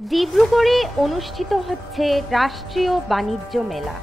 ডিব্রুগড়ে অনুষ্ঠিত হচ্ছে রাষ্ট্রীয় বাণিজ্য মেলা।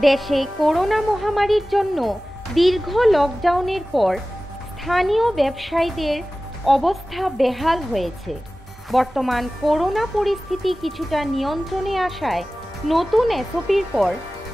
দেশে করোনা মহামারীর জন্য দীর্ঘ লকডাউনের পর স্থানীয় ব্যবসায়ীদের অবস্থা বেহাল হয়েছে। বর্তমান করোনা পরিস্থিতি কিছুটা নিয়ন্ত্রণে আসায় নতুন এসওপির পর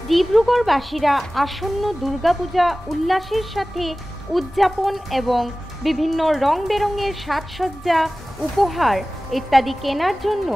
ডিব্রুগড়বাসীরা আসন্ন দুর্গাপূজা উল্লাসের সাথে উদযাপন এবং বিভিন্ন রং বেরঙের সাজসজ্জা, উপহার ইত্যাদি কেনার জন্য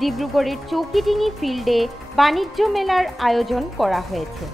ডিব্রুগড়ের চৌকিডিঙি ফিল্ডে বাণিজ্য মেলার আয়োজন করা হয়েছে।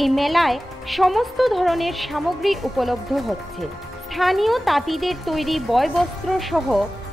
এই মেলায় সমস্ত ধরনের সামগ্রী উপলব্ধ হচ্ছে। স্থানীয় তাঁতিদের তৈরি বয়বস্ত্র সহ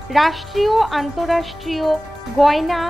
রাষ্ট্রীয়, আন্তঃরাষ্ট্রীয় গয়না,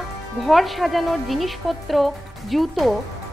ঘর সাজানোর জিনিসপত্র, জুতো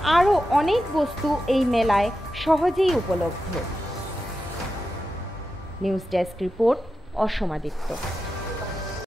আরও অনেক বস্তু এই মেলায় সহজেই উপলব্ধ। News desk report Asamaditya.